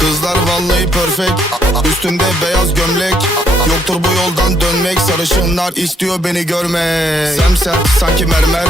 Kızlar vallahi perfect. Üstümde beyaz gömlek. Yoktur bu yoldan dönmek. Sarışınlar istiyor beni görmek. Semsert sanki mermer.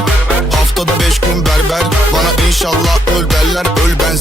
Haftada beş gün berber. Bana inşallah öl derler. Öl bense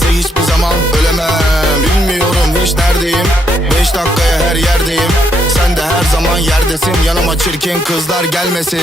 zaman yerdesin Yanıma çirkin kızlar gelmesin.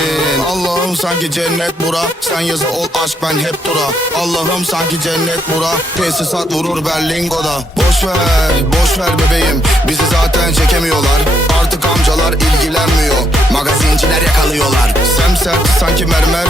Allah'ım sanki cennet bura. Sen yazı ol aşk ben hep dura. Allah'ım sanki cennet bura. Tesisat vurur Berlingo'da. Boş ver, boş ver bebeğim. Bizi zaten çekemiyorlar. Artık amcalar ilgilenmiyor. Magazinciler yakalıyorlar. Semsert sanki mermer.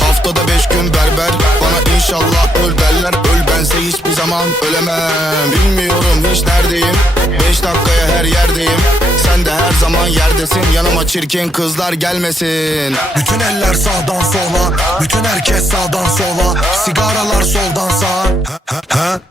Haftada beş gün berber. Bana inşallah öl derler. Öl bense hiçbir zaman ölemem. Bilmiyorum hiç neredeyim. Beş dakikaya her yerdeyim Sen de her zaman yerdesin. Yanıma çirkin kızlar gelmesin. Bütün eller sağdan sola Bütün herkes sağdan sola. Sigaralar soldan sağa.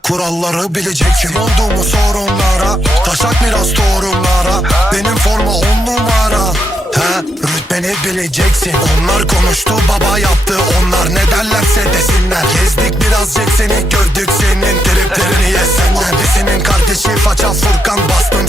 Kuralları bilecek kim olduğumu sorunlara Taşak miras torunlara. Benim forma on numara. He, rütbeni bileceksin. Onlar konuştu baba yaptı. Onlar ne derlerse desinler. Gezdik birazcık seni gördük senin. Triplerini yesenler Senin kardeşi faça Furkan Bastım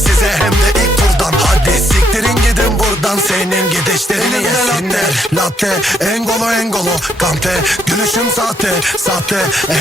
Senin gidişlerini yesinler Latte engolo engolo Kante. Gülüşüm sahte Sahte.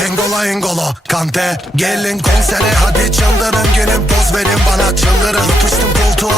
Engolo engolo Kante. Gelin konsere Hadi çıldırın. Gelin poz verin bana çıldırın. Yapıştım koltuğa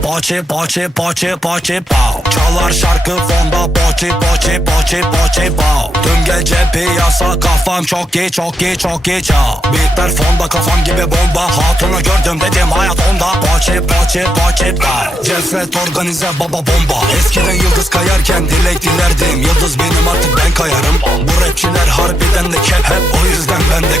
sağa Poçi poçi poçi poçi pow. Çalar şarkı fonda poçi poçi poçi poçi pow. Tüm gece piyasa kafam çok iyi çok iyi çok iyi çal Beatler fonda kafam gibi bomba. Hatunu gördüm dedim hayat onda. Poçi poçi poçi pow. Cefret organize baba bomba. Eskiden yıldız kayarken dilek dilerdim. Yıldız benim artık ben kayarım. Bu rapçiler harbiden de kep hep. O yüzden ben de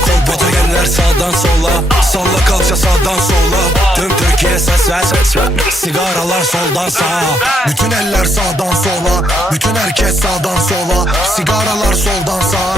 kol Bütün sağdan sola Salla kalça sağdan sola. Tüm Türkiye ses ver Sigaralar soldan sağa. Bütün eller sağdan sola. Bütün herkes sağdan sola. Sigaralar soldan sağa.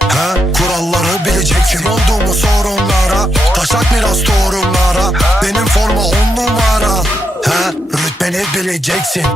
He, kuralları bilecek kim olduğumu sorunlara Taşak miras torunlara. Benim forma on numara. He, rütbeni bileceksin